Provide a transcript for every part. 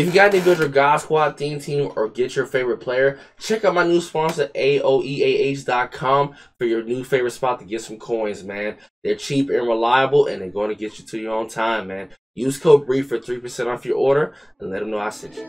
If you got any build your God Squad theme team or get your favorite player, check out my new sponsor, AOEAH.com, for your new favorite spot to get some coins, man. They're cheap and reliable, and they're going to get you to your own time, man. Use code BRE for 3% off your order, and let them know I sent you.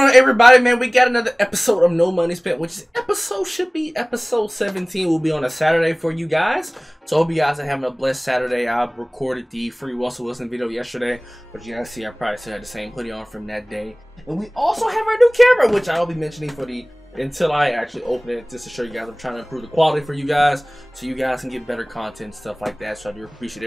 On, everybody? Man, we got another episode of No Money Spent, which is episode should be episode 17. Will be on a Saturday for you guys. So hope you guys are having a blessed Saturday. I recorded the free Russell Wilson video yesterday, but you guys see I probably still had the same hoodie on from that day. And we also have our new camera, which I'll be mentioning for the until I actually open it just to show you guys I'm trying to improve the quality for you guys so you guys can get better content stuff like that so I do appreciate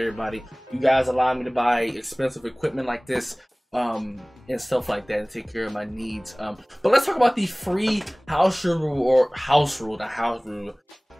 everybody you guys allow me to buy expensive equipment like this um and stuff like that and take care of my needs. Um but let's talk about the free house rule or house rule the house rule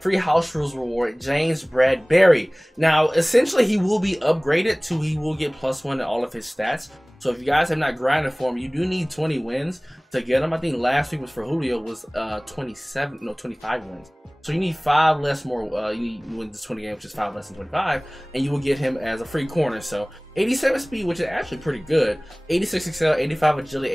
free house rules reward james bradberry now essentially he will be upgraded to he will get plus one in all of his stats so if you guys have not grinded for him you do need 20 wins to get him i think last week was for julio was uh 27 no 25 wins so you need five less more. Uh, you need win this 20 game, which is five less than 25, and you will get him as a free corner. So 87 speed, which is actually pretty good. 86 accel, 85 agility,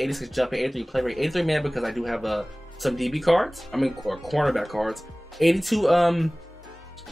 86 jumping, 83 play rate, 83 man because I do have uh some DB cards. I mean, or cornerback cards. 82 um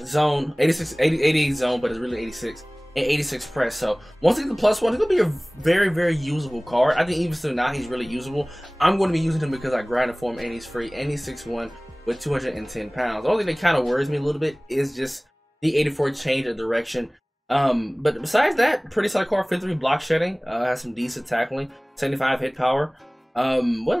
zone, 86, 80, 88 zone, but it's really 86 and 86 press. So once he gets the plus one, he's gonna be a very, very usable card. I think even still now he's really usable. I'm going to be using him because I grinded for him and he's free and he's 6'1 with 210 pounds. The only thing that kind of worries me a little bit is just the 84 change of direction. Um, but besides that, pretty solid card. 53 block shedding. Uh, has some decent tackling. 75 hit power. Um, what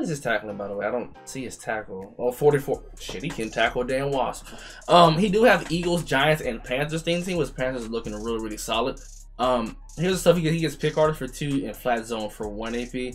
is his tackling by the way? I don't see his tackle. Oh, 44. Shit, he can tackle Dan Wasp. Um, he do have Eagles, Giants, and Panthers things. He was Panthers looking really, really solid. Um, here's the stuff he gets. He gets pick artist for two and flat zone for one AP.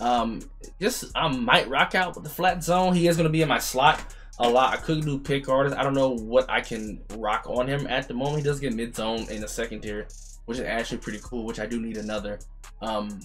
Um, just I might rock out with the flat zone. He is gonna be in my slot a lot. I could do pick artist. I don't know what I can rock on him at the moment. He does get mid zone in the second tier, which is actually pretty cool. Which I do need another, um,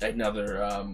another um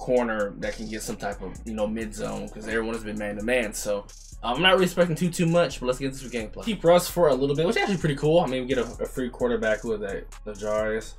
corner that can get some type of you know mid zone because everyone has been man to man. So I'm not really expecting too too much, but let's get the gameplay. Keep Russ for a little bit, which is actually pretty cool. I mean, we get a, a free quarterback with a the Jarius.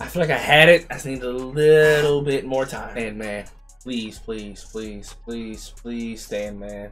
I feel like I had it. I just need a little bit more time. And man, please, please, please, please, please stay man.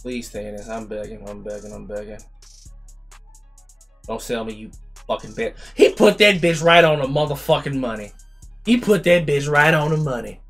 Please stay in this. I'm begging, I'm begging, I'm begging. Don't sell me, you fucking bitch. He put that bitch right on the motherfucking money. He put that bitch right on the money.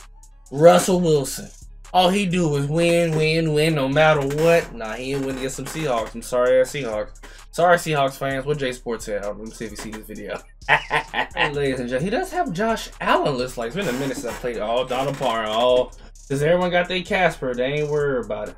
Russell Wilson. All he do is win, win, win, no matter what. Nah, he ain't win against some Seahawks. I'm sorry, uh, Seahawks. Sorry, Seahawks fans. What Jay Sports said. Let me see if you see this video. ladies and gentlemen, he does have Josh Allen list. Like it's been a minute since I played. Oh, Donald Parham. Oh, because everyone got their Casper. They ain't worried about it.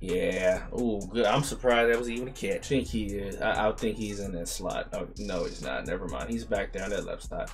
Yeah. Oh, good. I'm surprised that was even a catch. I think he is. I, I think he's in that slot. Oh, no, he's not. Never mind. He's back down that left side.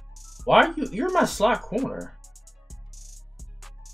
Why are you? You're my slot corner.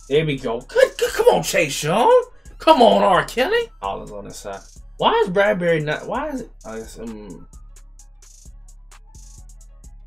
There we go. Good, good. Come on, Chase Young. Come on, R. Kelly. All on this side. Why is Bradberry not? Why is it? Guess, um,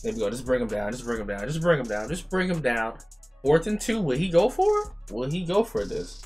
there we go. Just bring him down. Just bring him down. Just bring him down. Just bring him down. Fourth and two. Will he go for? Will he go for this?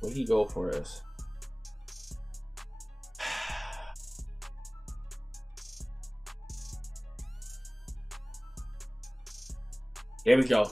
Will he go for this? Here we go.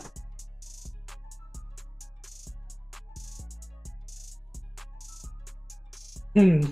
Hmm.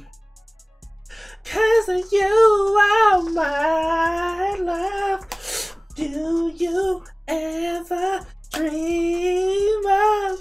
Cause of you are my love. Do you ever dream?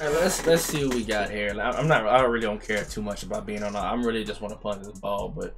Right, let's let's see what we got here. I'm not. I really don't care too much about being on. I'm really just want to punch this ball, but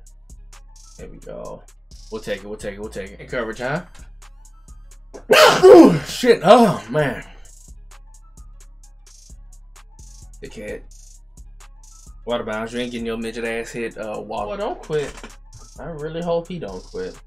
there we go. We'll take it. We'll take it. We'll take it. Hey, coverage, huh? Ooh, shit. Oh man. The cat. Water bounds, you ain't getting your midget ass hit. Uh, water. don't quit. I really hope he don't quit.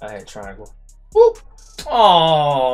I had triangle. Whoop. Oh,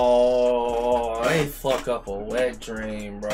fuck up a wet dream, bro.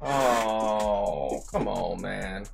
Oh, come on, man.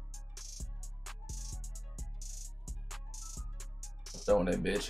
Throwing that bitch.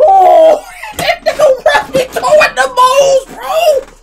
Oh, that nigga be throwing the balls, bro.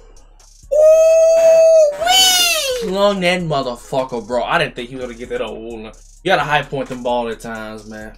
slung that motherfucker, bro. I didn't think he was gonna get that old. You gotta high point them ball at times, man.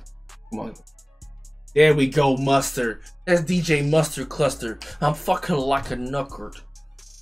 Come on. There we go, Mustard. That's DJ Mustard Cluster. I'm fucking like a knuckard.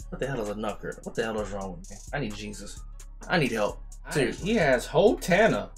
What the hell is a knuckard? What the hell is wrong with me? I need Jesus. I need help. Seriously. He has whole Tana.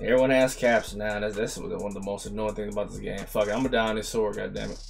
Everyone has caps now. That's, that's one of the most annoying things about this game. Fuck it, I'm gonna die on this sword, goddammit.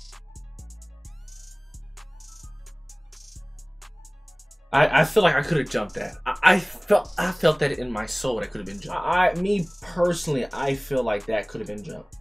I, I feel like I could have jumped that. I, I, felt I felt that in my soul that could have been jumped. I me personally, I feel like that could have been jumped.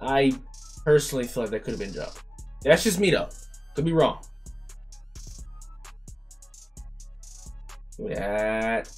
I personally feel like that could have been jumped. That's just me though. Could be wrong. That.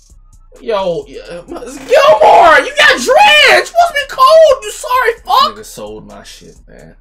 Yo, Gilmore, you got drenched. To be cold. You sorry fuck. Nigga sold my shit, man.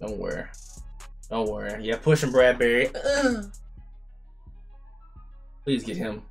Don't worry. Don't worry. Yeah, pushing Bradberry. Please get him.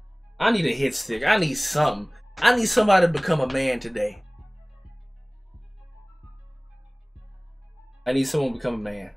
I need a hit stick. I need something. I need somebody to become a man today. I need someone to become a man.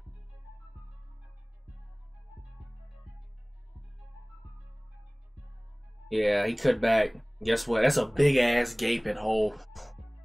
Yeah, he cut back. Guess what? That's a big ass gaping hole.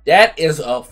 That is a.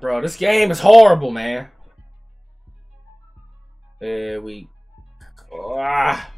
Bro, this game is horrible, man. There we. Ah.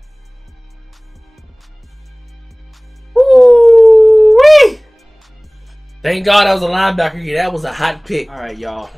Thank God that was a linebacker. Yeah, that was a hot pick. All right, y'all.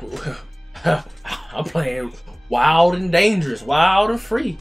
I'm playing wild and dangerous, wild and free.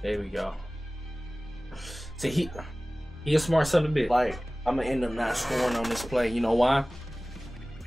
There we go. See, he he a smart son of a bitch. Like, I'm gonna end up not scoring on this play. You know why?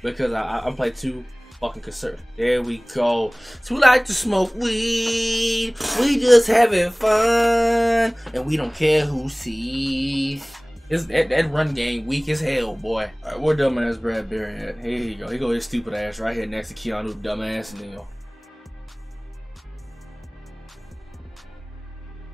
Because I I, I play too fucking concerned. There we go. So we like to smoke weed. We just having fun. And we don't care who sees. It's, that, that run game weak as hell, boy. Alright, where dumbass Bradberry at? Here you go. He go his stupid ass right here next to Keanu dumbass Neal.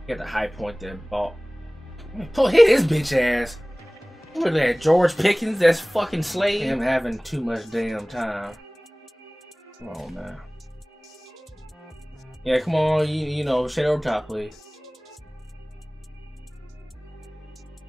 Get the high point that ball. Pull hit his bitch ass. Look at that? George Pickens? That's fucking slave. Him having too much damn time. Oh man. Yeah, come on, you, you know, shade over top, please.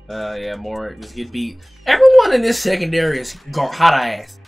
Uh, yeah, more just get beat. Everyone in this secondary is hot ass.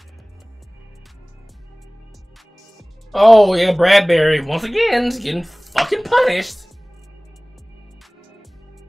Oh yeah, Bradberry once again is getting fucking punished.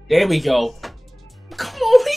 There we go. Come on, he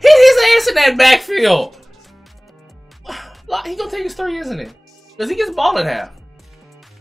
hit his ass in that backfield. He gonna take his three, isn't it? Because he gets ball in half.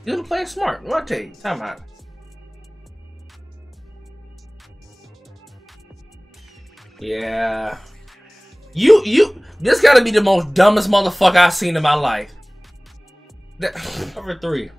He's gonna play smart. You? Time out. Yeah. You you this gotta be the most dumbest motherfucker I've seen in my life. That, number three.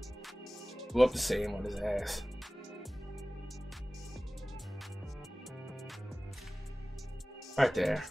Go up to same on his ass. Right there.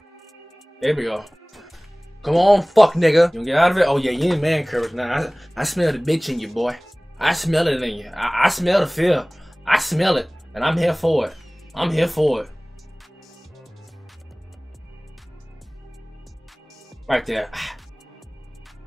There we go. Come on, fuck nigga. You get out of it? Oh yeah, you in man courage now. I, I smell the bitch in you, boy. I smell it in you. I, I smell the fear. I smell it. And I'm here for it. I'm here for it. Right there.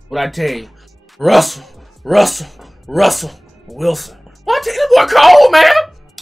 What I tell you? Russell, Russell, Russell, Wilson. What? This boy cold, man.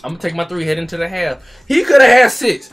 I'm gonna take my three head into the half. He could have had six.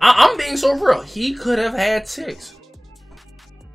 I am being so real. He could have had six.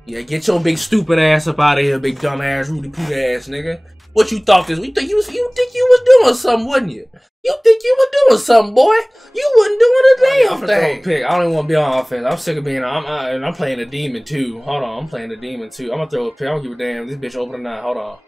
Yeah, get your big stupid ass up out of here, big dumb ass, Rudy Poot ass nigga. What you thought this? You think you was you think you was doing something, wouldn't you? You think you were doing something, boy? You wasn't doing a damn I'm thing. Pick. I don't even want to be on offense. I'm sick of being. I'm I, am i am playing a demon too. Hold on, I'm playing a demon too. I'm gonna throw a pick. I don't give a damn. This bitch open or not. Hold on.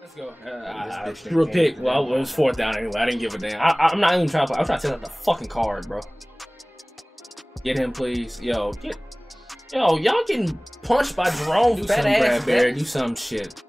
Let's go. Uh, threw a pick. Well, it was fourth down anyway. I didn't give a damn. I, am not even trying to play. I'm trying to take out the fucking card, bro. Get him, please. Yo, get Yo, y'all getting punched by Jerome do fat ass Bradberry. Do some shit.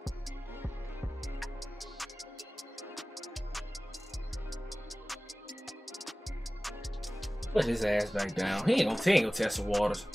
Put his ass back down. He ain't gonna, he ain't gonna test the waters.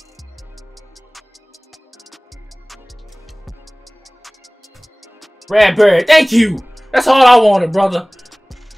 Bradberry, thank you. That's all I wanted, brother.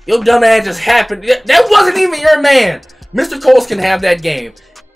Your dumb ass just happened. That wasn't even your man. Mr. Coles can have that game.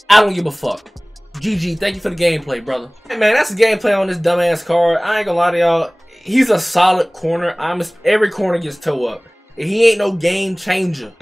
I don't give a fuck. GG, thank you for the gameplay, brother. Hey man, that's the gameplay on this dumbass card. I ain't gonna lie to y'all. He's a solid corner. I'm every corner gets toe up. he ain't no game changer.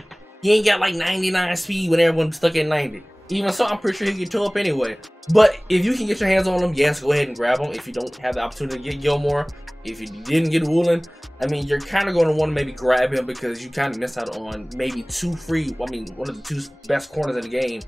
He ain't got like 99 speed when everyone's stuck at 90. Even so, I'm pretty sure he can toe up anyway. But if you can get your hands on him, yes, go ahead and grab him. If you don't have the opportunity to get Gilmore, if you didn't get Woolen, I mean, you're kind of going to want to maybe grab him because you kind of miss out on maybe two free, I mean, one of the two best corners in the game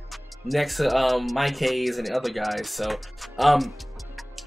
next to um, Mike Haynes and the other guys. So, um,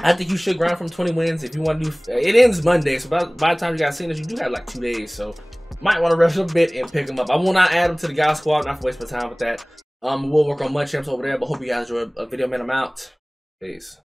I think you should grind from 20 wins if you want to do. It ends Monday, so by, by the time you guys see this, you do have like two days. So, might want to rush a bit and pick them up. I will not add them to the guy squad, not to waste my time with that. Um, we'll work on MUT Champs over there, but hope you guys enjoy a video, man. I'm out. Peace.